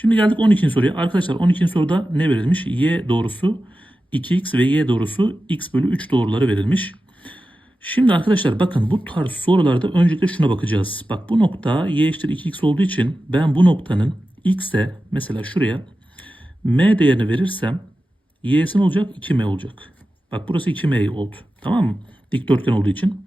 Şimdi geldik 12. soruya. Arkadaşlar 12. soruda ne verilmiş? Y doğrusu 2x ve y doğrusu x bölü 3 doğruları verilmiş. Şimdi arkadaşlar bakın bu tarz sorularda öncelikle şuna bakacağız. Bak bu nokta y eşittir 2x olduğu için ben bu noktanın x'e mesela şuraya m değerini verirsem y'si ne olacak? 2m olacak. Bak burası 2m oldu. Tamam mı? Dikdörtgen olduğu için.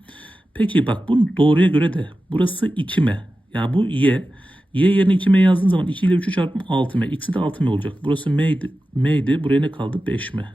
Peki bak bu doğruya göre de burası 2m. Yani bu y. Y yerine 2m yazdığın zaman 2 ile 3'ü çarpım 6m. X'i de 6m olacak. Burası m'ydi. m'ydi. Buraya ne kaldı? 5m.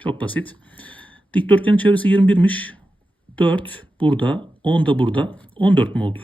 Çok basit. Dikdörtgenin çevresi 21'miş. 4 burada. 10 da burada. 14 mi oldu?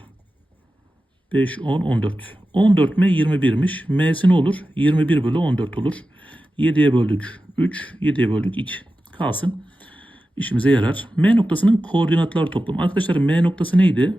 5, 10, 14. 14 m 21'miş. M'si ne olur? 21 bölü 14 olur. 7'ye böldük 3. 7'ye böldük 2. Kalsın. İşimize yarar. M noktasının koordinatlar toplamı. Arkadaşlar M noktası neydi?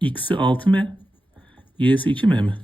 X'i 6M. Y'si 2M mi?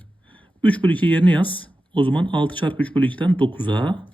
3 bölü 2 yerine yaz. O zaman 6 çarpı 3 bölü 2'den 9'a.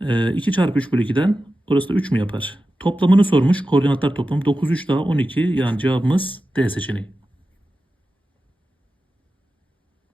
Ee, 2 çarpı 3 bölü 2'den orası da 3 mü yapar? Toplamını sormuş. Koordinatlar toplamı 9, 3 daha 12. Yani cevabımız D seçeneği.